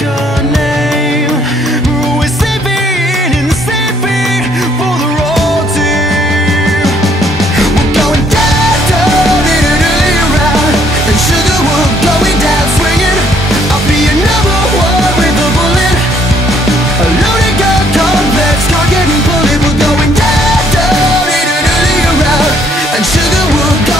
go.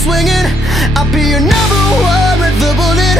swinging. I'll be your number one with the bullet.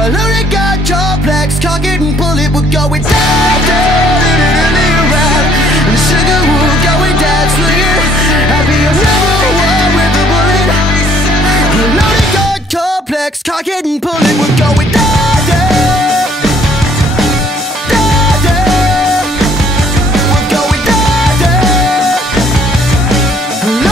A lunatic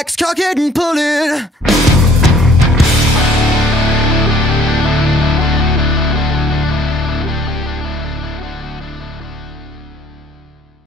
Max, cock it and pull it.